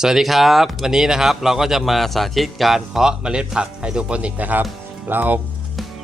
สวัสดีครับ วันนี้นะครับเราก็จะมาสาธิตการเพาะเมล็ดผักไฮโดรโปนิกนะครับ เรา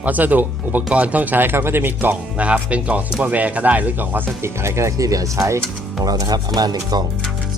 วัสดุอุปกรณ์ต้องใช้ครับก็จะมีกล่องนะครับ เป็นกล่องซูเปอร์แวร์ก็ได้หรือกล่องพลาสติกอะไรก็ได้ที่เหลือใช้ของเรานะครับประมาณหนึ่งกล่อง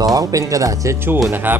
สองเป็นกระดาษเช็ดชู่นะครับ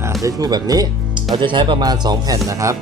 อ่าเช็ดชู่แบบนี้เราจะใช้ประมาณ 2 แผ่นนะครับ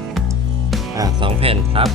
อ่าสองแผ่นครับ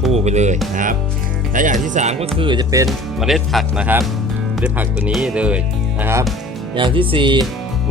คู่ไปเลยนะครับและอย่างที่สามก็คือจะเป็นเมล็ดผักนะครับเมล็ดผักตัวนี้เลยนะครับ อย่างที่สี่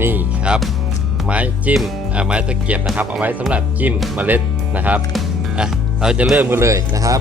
นี่ครับ ไม้จิ้มไม้ตะเกียบนะครับ เอาไว้สำหรับจิ้มเมล็ดนะครับอะเราจะเริ่มกันเลยนะครับ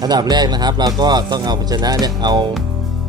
อันดับแรกนะครับ เราก็ต้องเอาภาชนะเนี่ยเอา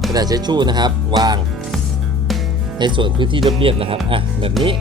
กระดาษเช็ดชู่นะครับ วาง ในส่วนพื้นที่เรียบๆนะครับอะแบบนี้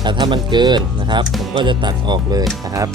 แต่ถ้ามันเกินนะครับ ผมก็จะตัดออกเลยนะครับ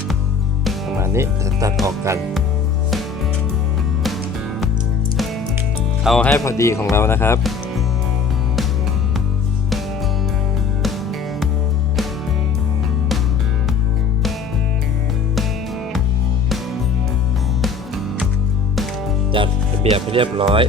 ประมาณนี้จะตัดออกกัน เอาให้พอดีของเรานะครับ จัดระเบียบให้เรียบร้อย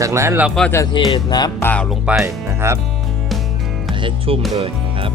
จากนั้นเราก็จะเทน้ำเปล่าลงไปนะครับ ให้ชุ่มเลยนะครับ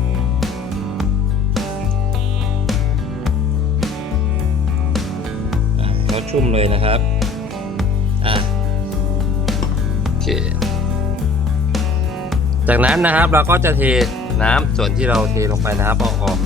อะก็ชุ่มเลยนะครับอะโอเคจากนั้นนะครับเราก็จะเทน้ำส่วนที่เราเทลงไปนะครับเอาออก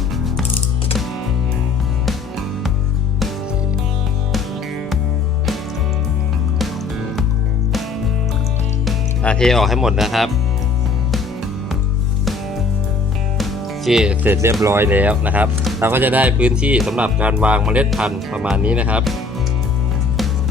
อาเทออกให้หมดนะครับโอเคเสร็จเรียบร้อยแล้วนะครับ เราก็จะได้พื้นที่สำหรับการวางเมล็ดพันธุ์ประมาณนี้นะครับ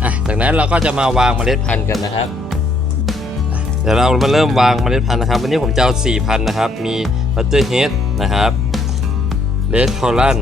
อะจากนั้นเราก็จะมาวางเมล็ดพันธุ์กันนะครับเดี๋ยวเรามาเริ่มวางเมล็ดพันธุ์นะครับ วันนี้ผมจะเอา4พันธุ์นะครับ มีบัตเตอร์เฮดนะครับเลดคอรัน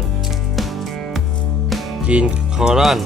กินคอรัน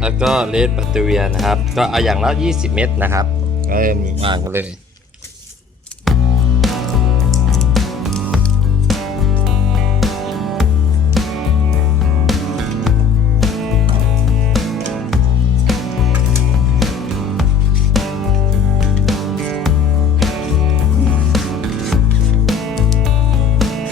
แล้วก็เลดบัตเตอเรียนะครับ ก็เอาอย่างละ 20 เม็ดนะครับ เริ่มวากันเลย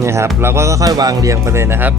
นี่ครับเราก็ค่อยๆวางเรียงไปเลยนะครับ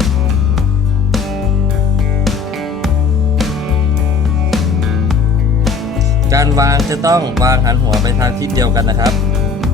การวางจะต้องวางหันหัวไปทางทิศเดียวกันนะครับ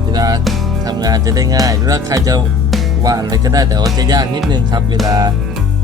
เวลาทำงานจะได้ง่ายหรือว่าใครจะวางอะไรก็ได้แต่ว่าจะยากนิดนึงครับ เวลา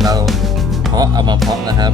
เราเพาะเอามาเพาะนะครับ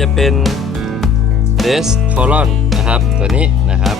จะเป็นเดสคอลอนนะครับ ตัวนี้นะครับ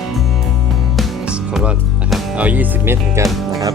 เดสคอลอนนะครับ เอา 20 เม็ดเหมือนกันนะครับ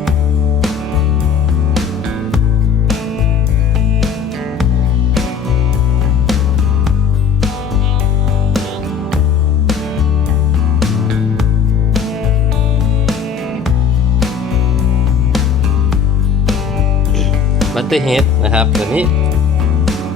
บัตเตอร์เฮดนะครับ ตัวนี้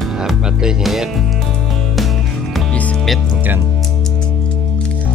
นะครับบัตเตอร์เฮด เม็ดเหมือนกัน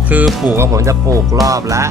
คือปลูกของผมจะปลูกรอบละ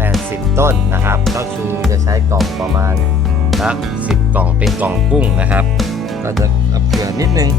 80 ต้นนะครับ ก็คือจะใช้กล่องประมาณละ10 กล่องเป็นกล่องกุ้งนะครับ ก็จะเอาเผื่อนิดนึง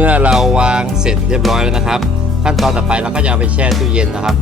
มื่อเราวางเสร็จเรียบร้อยแล้วนะครับ ขั้นตอนต่อไปเราก็จะเอาไปแช่ตู้เย็นนะครับ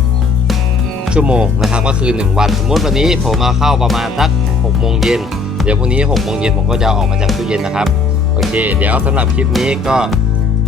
24 ชั่วโมงนะครับ ก็คือ 1 วัน สมมติวันนี้ผมมาเข้าประมาณสัก6โมงเย็น เดี๋ยวพรุ่งนี้6โมงเย็นผมก็จะอออกมาจากตู้เย็นนะครับ โอเค เดี๋ยวสำหรับคลิปนี้ก็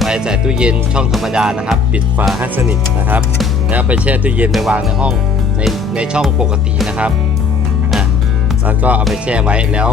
ไปใส่ตู้เย็นช่องธรรมดานะครับ ปิดฝาให้สนิทนะครับ แล้วไปแช่ตู้เย็นไปวางในห้องในในช่องปกตินะครับอะแล้วก็เอาไปแช่ไว้แล้ว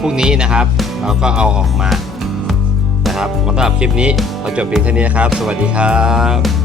พรุ่งนี้นะครับ เราก็เอาออกมา นะครับสำหรับคลิปนี้เราจบเพียงเท่านี้นะครับ สวัสดีครับ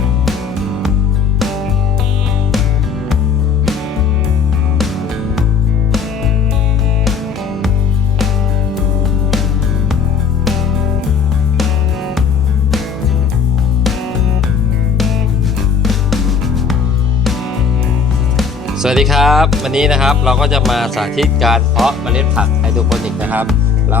วัสดีครับ วันนี้นะครับเราก็จะมาสาธิตการเพาะเมล็ดผักไฮโดรโปนิกนะครับ เรา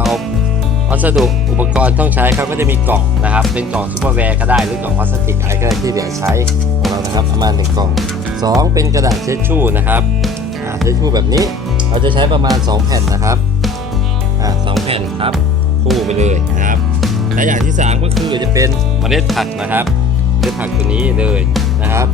วัสดุอุปกรณ์ต้องใช้เขาก็จะมีกล่องนะครับ เป็นกล่องซูเปอร์แวร์ก็ได้หรือกล่องพลาสติกอะไรก็ได้ที่เหลือใช้ของเรานะครับประมาณหนึ่งกล่องสองเป็นกระดาษเช็ดชู่นะครับเช็ดชู่แบบนี้เราจะใช้ประมาณ 2 แผ่นนะครับสองแผ่นครับคู่ไปเลยนะครับและอย่างที่สามก็คือจะเป็นเมล็ดผักนะครับเมล็ดผักตัวนี้เลยนะครับ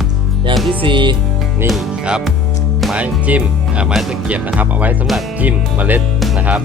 อย่างที่สี่นี่ครับ ไม้จิ้มอ่าไม้ตะเกียบนะครับ เอาไว้สำหรับจิ้มเมล็ดนะครับ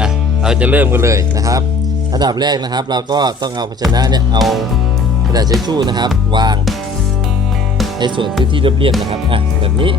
อะเราจะเริ่มกันเลยนะครับอันดับแรกนะครับ เราก็ต้องเอาภาชนะเนี่ยเอากระดาษเช็ดชู่นะครับ วาง ในส่วนที่ที่เรียบๆนะครับอะแบบนี้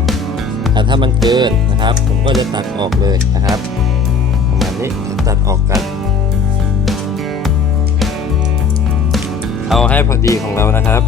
อ่ถ้ามันเกินนะครับ ผมก็จะตัดออกเลยนะครับประมาณนี้ตัดออกกันเอาให้พอดีของเรานะครับ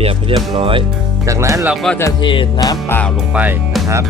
เบียบให้เรียบร้อย จากนั้นเราก็จะเทน้ำเปล่าลงไปนะครับ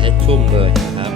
ให้ชุ่มเลยนะครับ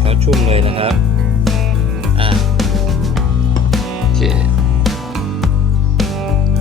เขาชุ่มเลยนะครับอะโอเค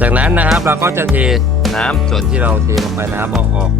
จากนั้นนะครับเราก็จะเทน้ำส่วนที่เราเทลงไปนะครับอาออก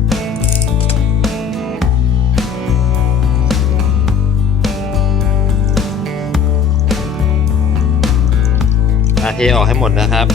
อาเทออกให้หมดนะครับ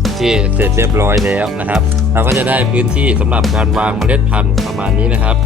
โอเคเสร็จเรียบร้อยแล้วนะครับ เราก็จะได้พื้นที่สำหรับการวางเมล็ดพันธุ์ประมาณนี้นะครับ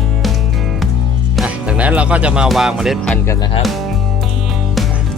จากนั้นเราก็จะมาวางเมล็ดพันธุ์กันนะครับ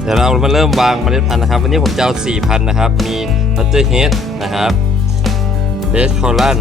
เดี๋ยวเรามาเริ่มวางเมล็ดพันธุ์นะครับ วันนี้ผมจะเอา4พันธุ์นะครับ มีบัตเตอร์เฮดนะครับเลสคอรัน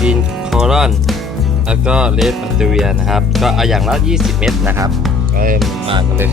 กินคอรันแล้วก็เลสบัตเตอร์เรียนะครับ ก็เอาอย่างละ 20 เม็ดนะครับ ก็เริ่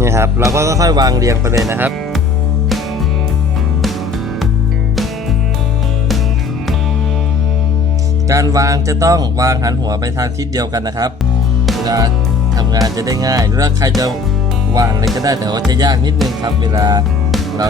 นี่ครับ เราก็ค่อยๆวางเรียงไปเลยนะครับการวางจะต้องวางหันหัวไปทางทิศเดียวกันนะครับ เวลาทำงานจะได้ง่าย หรือว่าใครจะวางอะไรก็ได้แต่ว่าจะยากนิดนึงครับ เวลาเรา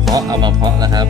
เพาะเอามาเพาะนะครับ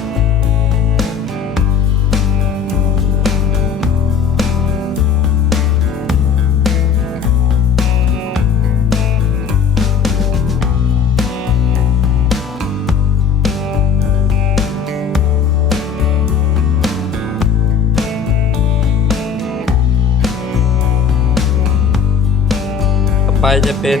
่อไปจะเป็น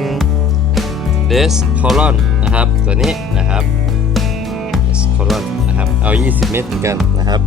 เดสคอลอนนะครับ ตัวนี้นะครับเดสคอลอนนะครับ เอา 20 เมตรเหมือนกันนะครับ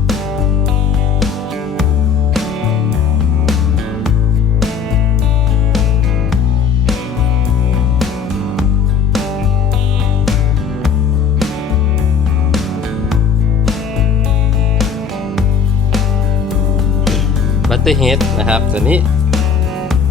บัตเตอร์เฮดนะครับ ตัวนี้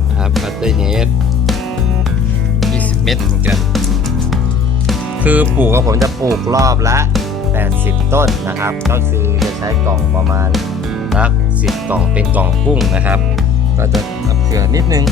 นะครับบัตเตอร์เฮด เม็ดเหมือนกันคือปลูกของผมจะปลูกรอบละ 80 ต้นนะครับ ก็คือจะใช้กล่องประมาณสัก10กล่องเป็นกล่องกุ้งนะครับ ก็จะเผื่อนิดนึง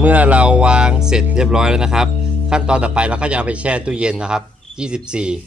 เมื่อเราวางเสร็จเรียบร้อยแล้วนะครับ ขั้นตอนต่อไปเราก็จะเอาไปแช่ตู้เย็นนะครับ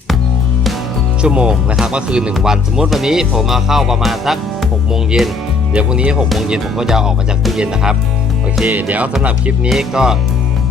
24 ชั่วโมงนะครับ ก็คือ 1 วัน สมมุติวันนี้ผมเอาเข้าประมาณสัก6โมงเย็นเดี๋ยวพรุ่งนี้6โมงเย็นผมก็จะอออกมาจากตู้เย็นนะครับ โอเค เดี๋ยวสำหรับคลิปนี้ก็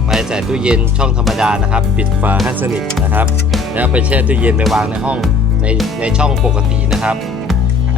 ไปใส่ตู้เย็นช่องธรรมดานะครับ ปิดฝาให้สนิทนะครับ แล้วไปแช่ตู้เย็นไปวางในห้องในในช่องปกตินะครับ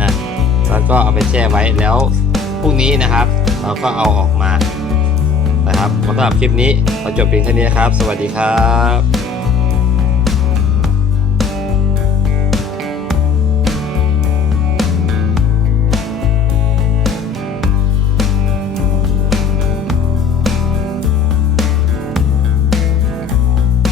อะแล้วก็เอาไปแช่ไว้แล้วพรุ่งนี้นะครับ เราก็เอาออกมา นะครับสำหรับคลิปนี้เราจบเพียงแค่นี้นะครับ สวัสดีครับ